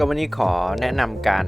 ก็วันนี้ขอแนะนำการ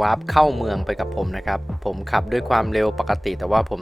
วาร์ปเข้าเมืองไปกับผมนะครับ ผมขับด้วยความเร็วปกติ แต่ว่าผม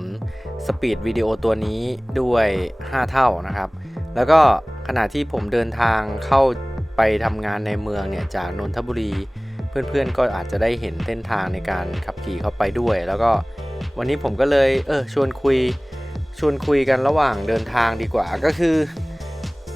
สปีดวิดีโอตัวนี้ด้วย 5 เท่านะครับ แล้วก็ขณะที่ผมเดินทางเข้าไปทำงานในเมืองเนี่ยจากนนทบุรี เพื่อนๆก็อาจจะได้เห็นเส้นทางในการขับขี่เข้าไปด้วย แล้วก็วันนี้ผมก็เลยเออชวนคุยชวนคุยกันระหว่างเดินทางดีกว่าก็คือ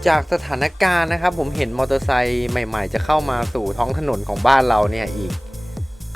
จากสถานการณ์นะครับ ผมเห็นมอเตอร์ไซค์ใหม่ ๆ จะเข้ามาสู่ท้องถนนของบ้านเราเนี่ยอีก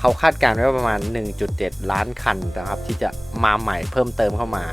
เขาคาดการณ์ไว้ประมาณ 1.7 ล้านคันนะครับ ที่จะมาใหม่เพิ่มเติมเข้ามา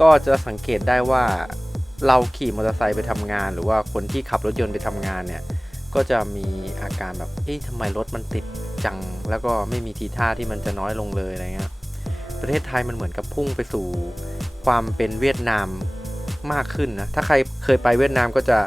ก็จะสังเกตได้ว่าเราขี่มอเตอร์ไซค์ไปทำงาน หรือว่าคนที่ขับรถยนต์ไปทำงานเนี่ยก็จะมีอาการแบบเอ๊ะทำไมรถมันติดจัง แล้วก็ไม่มีทีท่าที่มันจะน้อยลงเลยอะไรเงี้ยประเทศไทยมันเหมือนกับพุ่งไปสู่ความเป็นเวียดนาม มากขึ้นนะ ถ้าใครเคยไปเวียดนามก็จะ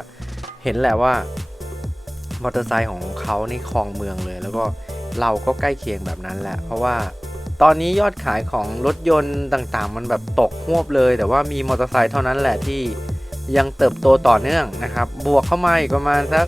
เห็นแหละว่ามอเตอร์ไซค์ของเขานี่ครองเมืองเลย แล้วก็เราก็ใกล้เคียงแบบนั้นแหละ เพราะว่าตอนนี้ยอดขายของรถยนต์ต่างๆ มันแบบตกหวบเลย แต่ว่ามีมอเตอร์ไซค์เท่านั้นแหละที่ยังเติบโตต่อเนื่องนะครับ บวกเข้ามาอีกประมาณสัก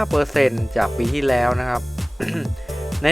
5%จากปีที่แล้วนะครับ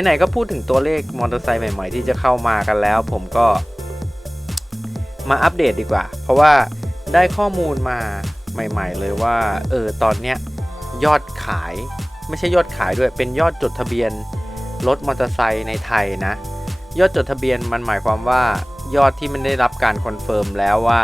ไหนๆก็พูดถึงตัวเลขมอเตอร์ไซค์ใหม่ๆ ที่จะเข้ามากันแล้ว ผมก็มาอัปเดตดีกว่า เพราะว่า ได้ข้อมูลมาใหม่ ๆ เลยว่าเออตอนเนี้ยยอดขายไม่ใช่ยอดขายด้วย เป็นยอดจดทะเบียนรถมอเตอร์ไซค์ในไทยนะ ยอดจดทะเบียนมันหมายความว่ายอดที่มันได้รับการคอนเฟิร์มแล้วว่า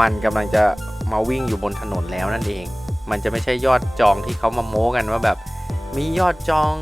มันกำลังจะมาวิ่งอยู่บนถนนแล้วนั่นเอง มันจะไม่ใช่ยอดจองที่เขามาโม้กันว่าแบบ มียอดจอง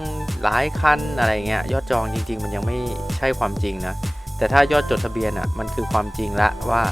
หลายคันอะไรเงี้ยยอดจองจริง ๆ มันยังไม่ใช่ความจริงนะแต่ถ้ายอดจดทะเบียนอะมันคือความจริงละว่า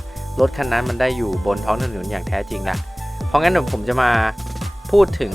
รถคันนั้นมันได้อยู่บนท้องถนนอย่างแท้จริงละเพราะงั้นเดี๋ยวผมจะมาพูดถึง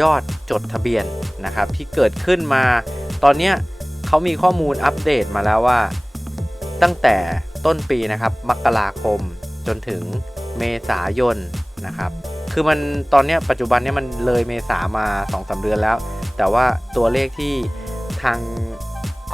ยอดจดทะเบียนนะครับที่เกิดขึ้นมา ตอนนี้เขามีข้อมูลอัปเดตมาแล้วว่า ตั้งแต่ต้นปีนะครับมกราคมจนถึงเมษายนนะครับคือมันตอนนี้ปัจจุบันนี้มันเลยเมษามา2อสเดือนแล้ว แต่ว่าตัวเลขที่ทาง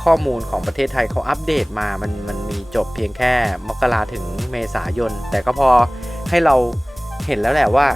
ข้อมูลของประเทศไทยเขาอัปเดตมามันมัน จบเพียงแค่มกราถึงเมษายน แต่ก็พอให้เราเห็นแล้วแหละว่า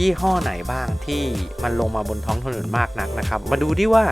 ยี่ห้อไหนบ้างที่มันลงมาบนท้องถนนมากนักนะครับ มาดูดิว่า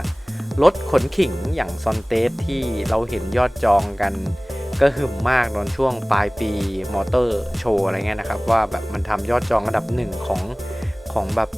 รถขนขิงอย่างซอนเตสที่เราเห็นยอดจองกันก็หึมมากตอนช่วงปลายปีมอเตอร์โชว์อะไรเงี้ยนะครับ ว่าแบบมันทำยอดจองอันดับหนึ่งของของแบบ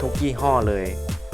ทุกยี่ห้อเลย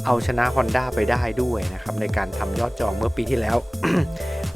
เอาชนะ Honda ไปได้ด้วยนะครับ ในการทำยอดจองเมื่อปีที่แล้ว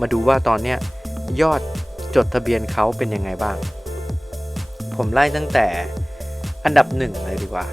มาดูว่าตอนเนี้ยยอด จดทะเบียนเขาเป็นยังไงบ้าง ผมไล่ตั้งแต่อันดับหนึ่งเลยดีกว่า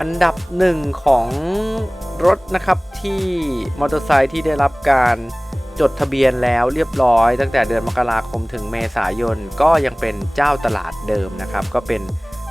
อันดับหนึ่งของรถนะครับที่มอเตอร์ไซค์ที่ได้รับการจดทะเบียนแล้วเรียบร้อย ตั้งแต่เดือนมกราคมถึงเมษายนก็ยังเป็นเจ้าตลาดเดิมนะครับ ก็เป็น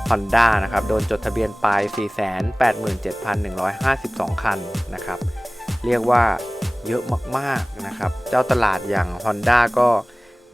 Honda นะครับ โดนจดทะเบียนไป 487,152 คันนะครับ เรียกว่าเยอะมากๆนะครับ เจ้าตลาดอย่าง Honda ก็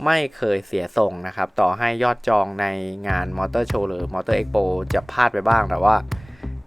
ไม่เคยเสียทรงนะครับ ต่อให้ยอดจองในงานมอเตอร์โชว์หรือมอเตอร์เอ็กโปจะพลาดไปบ้างแต่ว่า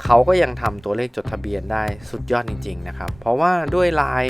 เขาก็ยังทำตัวเลขจดทะเบียนได้สุดยอดจริง ๆ นะครับ เพราะว่าด้วยลาย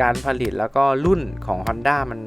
การผลิตแล้วก็รุ่นของ Honda มัน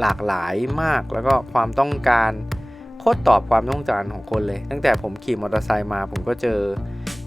หลากหลายมาก แล้วก็ความต้องการโคตรตอบความต้องการของคนเลย ตั้งแต่ผมขี่มอเตอร์ไซค์มาผมก็เจอ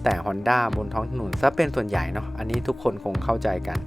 แต่ Honda บนท้องถนนซะเป็นส่วนใหญ่เนาะอันนี้ทุกคนคงเข้าใจกัน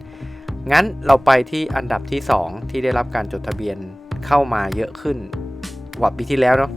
งั้นเราไปที่อันดับที่ 2 ที่ได้รับการจดทะเบียน เข้ามาเยอะขึ้นกว่าปีที่แล้วเนาะ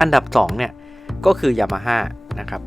อันดับ 2 เนี่ย ก็คือ Yamaha นะครับ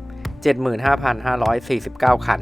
75,549 คัน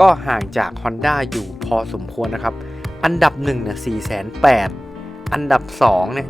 ก็ห่างจาก Honda อยู่พอสมควรนะครับ อันดับ1เนี่ย408 อันดับ 2 เนี่ย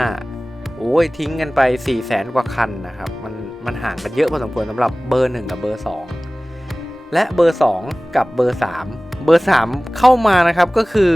75,000 โอ้ย ทิ้งกันไป 400,000 กว่าคันนะครับ มันมันห่างกันเยอะพอสมควรสำหรับเบอร์ 1 กับเบอร์ 2 และเบอร์ 2 กับเบอร์ 3 เบอร์ 3 เข้ามานะครับก็คือ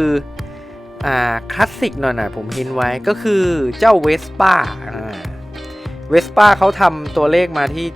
อ่าคลาสสิกหน่อยๆผมหินไว้ก็คือเจ้าเวสป้าเวสป้าเขาทำตัวเลขมาที่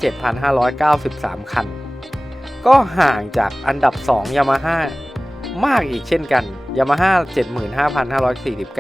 7,593 คัน ก็ห่างจากอันดับ2 Yamaha มากอีกเช่นกัน Yamaha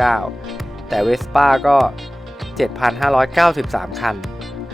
75,549 แต่เวสป้าก็ 7,593 คัน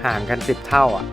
ห่างกัน 10 เท่าอะ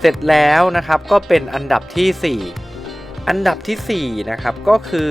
เสร็จแล้วนะครับก็เป็นอันดับที่ 4 อันดับที่ 4 นะครับ ก็คือ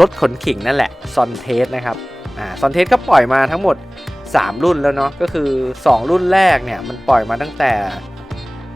รถขนขิงนั่นแหละซอนเทสนะครับอ่าซอนเทสก็ปล่อยมาทั้งหมด 3 รุ่นแล้วเนาะก็คือ 2 รุ่นแรกเนี่ยมันปล่อยมาตั้งแต่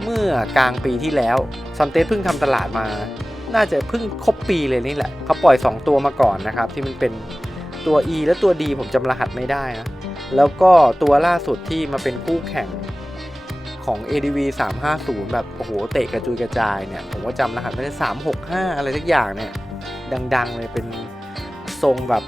เมื่อกลางปีที่แล้วซอนเทสเพิ่งทำตลาดมา น่าจะเพิ่งครบปีเลยนี่แหละเขาปล่อย 2 ตัวมาก่อนนะครับ ที่มันเป็นตัว E และตัว D ผมจำรหัสไม่ได้นะแล้วก็ตัวล่าสุดที่มาเป็นคู่แข่งของ ADV 350 แบบโอ้โหเตะกระจุยกระจายเนี่ย ผมว่าจำรหัสไม่ได้365 อะไรสักอย่างเนี่ย ดัง ๆ เลยเป็น ทรงแบบ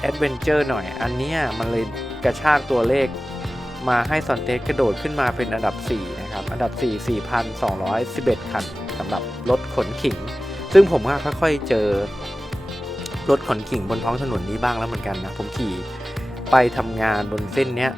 แอดเวนเจอร์หน่อย อันนี้มันเลยกระชากตัวเลขมาให้ซอนเทสกระโดดขึ้นมาเป็นอันดับ 4 นะครับ อันดับ 4 4,211 คันสำหรับรถขนขิง ซึ่งผมก็ค่อยๆเจอรถขนขิงบนท้องถนนนี้บ้างแล้วเหมือนกันนะ ผมขี่ไปทำงานบนเส้นเนี้ย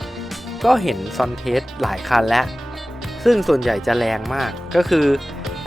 ก็เห็นซอนเทสหลายคันแล้ว ซึ่งส่วนใหญ่จะแรงมากก็คือ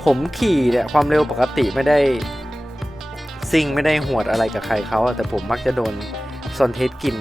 ผมขี่เนี่ยความเร็วปกติไม่ได้ ซิ่งไม่ได้หวดอะไรกับใครเขาแต่ผมมักจะโดนซอนเทสกิน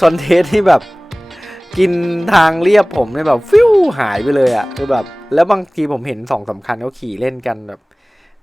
ซอนเทสที่แบบ กินทางเรียบผมเนี่ยแบบฟิวหายไปเลยอะคือแบบ แล้วบางทีผมเห็นสองสำคัญเขาขี่เล่นกันแบบ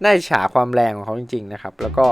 น่าอิจฉาความแรงของเขาจริง ๆ นะครับ แล้วก็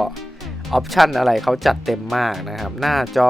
ออปชันอะไรเขาจัดเต็มมากนะครับ หน้าจอ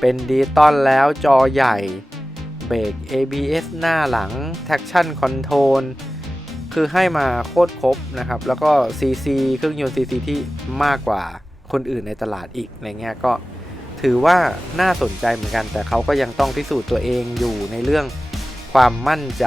เป็นดิจิตอลแล้วจอใหญ่เบรก ABS หน้าหลัง traction control คือให้มาโคตรครบนะครับ แล้วก็ CC เครื่องยนต์ CC ที่มากกว่าคนอื่นในตลาดอีกอะไรเงี้ยก็ ถือว่าน่าสนใจเหมือนกัน แต่เขาก็ยังต้องพิสูจน์ตัวเองอยู่ในเรื่องความมั่นใจ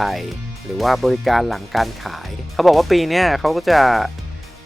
หรือว่าบริการหลังการขาย เขาบอกว่าปีนี้เขาก็จะ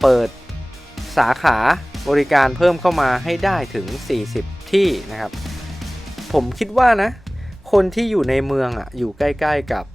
เปิดสาขาบริการเพิ่มเข้ามาให้ได้ถึง 40 ที่นะครับ ผมคิดว่านะ คนที่อยู่ในเมืองอะอยู่ใกล้ ๆ กับ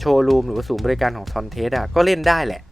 โชว์รูมหรือว่าศูนย์บริการของทอนเทสอะก็เล่นได้แหละ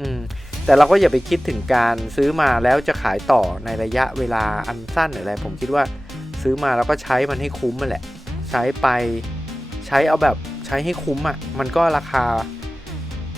อืม แต่เราก็อย่าไปคิดถึงการซื้อมาแล้วจะขายต่อในระยะเวลาอันสั้นหรืออะไร ผมคิดว่าซื้อมาแล้วก็ใช้มันให้คุ้มมาแหละ ใช้ไปใช้เอาแบบใช้ให้คุ้มอะ มันก็ราคา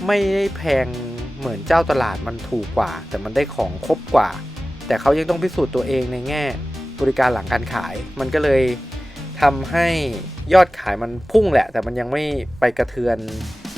ไม่ได้แพงเหมือนเจ้าตลาดมันถูกกว่า แต่มันได้ของครบกว่า แต่เขายังต้องพิสูจน์ตัวเองในแง่บริการหลังการขาย มันก็เลย ทำให้ยอดขายมันพุ่งแหละ แต่มันยังไม่ไปกระเทือน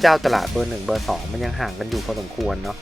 เจ้าตลาดเบอร์ 1 เบอร์ 2 มันยังห่างกันอยู่พอสมควรเนาะ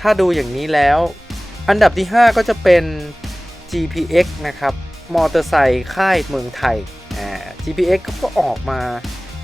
ถ้าดูอย่างนี้แล้ว อันดับที่ 5 ก็จะเป็น GPX นะครับมอเตอร์ไซค์ค่ายเมืองไทยอ่า GPX เขาก็ออกมา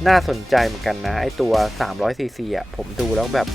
น่าสนใจเหมือนกันนะ ไอตัว 300cc อะผมดูแล้วแบบ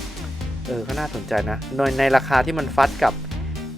เออก็น่าสนใจนะในในราคาที่มันฟัดกับ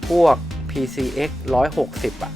พวก PCX 160 อะ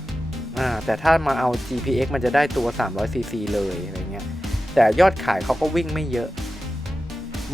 อ่าแต่ถ้ามาเอา GPX มันจะได้ตัว 300cc เลยอะไรเงี้ยแต่ยอดขายเขาก็วิ่งไม่เยอะ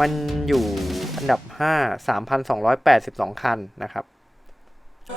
มันอยู่อันดับ 5 3,282 คันนะครับ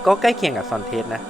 ก็ใกล้เคียงกับซอนเทสนะ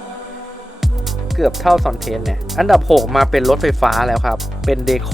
เกือบเท่าซอนเทสเนี่ย อันดับ 6 มาเป็นรถไฟฟ้าแล้วครับ เป็นเดโค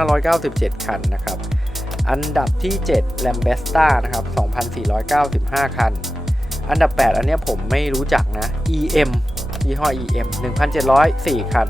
2,597 คันนะครับ อันดับที่7 l a m b e s t a นะครับ 2,495 คัน อันดับ 8 อันเนี้ยผมไม่รู้จักนะ EM ยี่ห้อ EM 1,704 คัน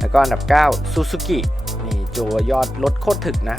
แล้วก็อันดับ 9 Suzuki นี่โจยอดรถโคตรถึกนะ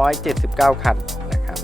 1,579 คันนะครับ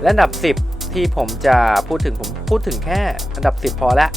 และอันดับ 10 ที่ผมจะพูดถึงผมพูดถึงแค่อันดับ 10 พอละ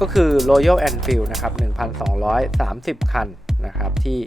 ก็คือ Royal Enfield นะครับ 1,230 คันนะครับ ที่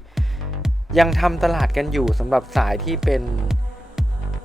ยังทำตลาดกันอยู่สำหรับสายที่เป็น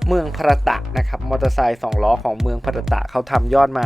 เมืองพระตะนะครับ มอเตอร์ไซค์2ล้อของเมืองพระตะเขาทำยอดมา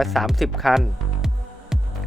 1,230 คัน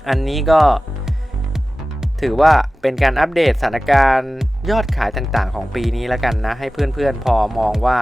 อันนี้ก็ถือว่าเป็นการอัปเดตสถานการณ์ยอดขายต่างๆ ของปีนี้แล้วกันนะ ให้เพื่อนๆพอมองว่า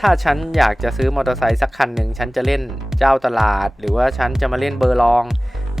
ถ้าฉันอยากจะซื้อมอเตอร์ไซค์สักคันหนึ่งฉันจะเล่นเจ้าตลาด หรือว่าฉันจะมาเล่นเบอร์ลอง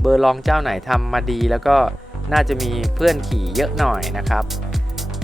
เบอร์ลองเจ้าไหนทำมาดี แล้วก็น่าจะมีเพื่อนขี่เยอะหน่อยนะครับ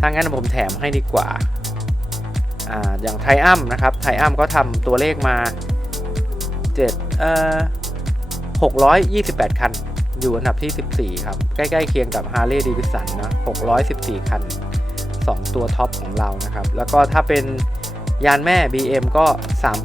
ถ้างั้นผมแถมให้ดีกว่าอ่าอย่างไทอัมนะครับไทอัมก็ทำตัวเลขมา7เอ่อ628 คัน อยู่อันดับที่ 14 ครับ ใกล้ๆเคียงกับ Harley Davidson นะ 614 คัน 2 ตัวท็อปของเรานะครับ แล้วก็ถ้าเป็นยานแม่ BM ก็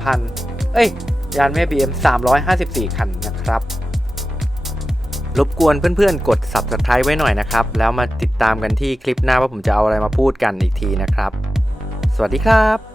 3,000 เอ้ย ยานแม่ BM 354 คันนะครับรบกวนเพื่อนๆ กด Subscribe ไว้หน่อยนะครับ แล้วมาติดตามกันที่คลิปหน้าว่าผมจะเอาอะไรมาพูดกันอีกทีนะครับ สวัสดีครับ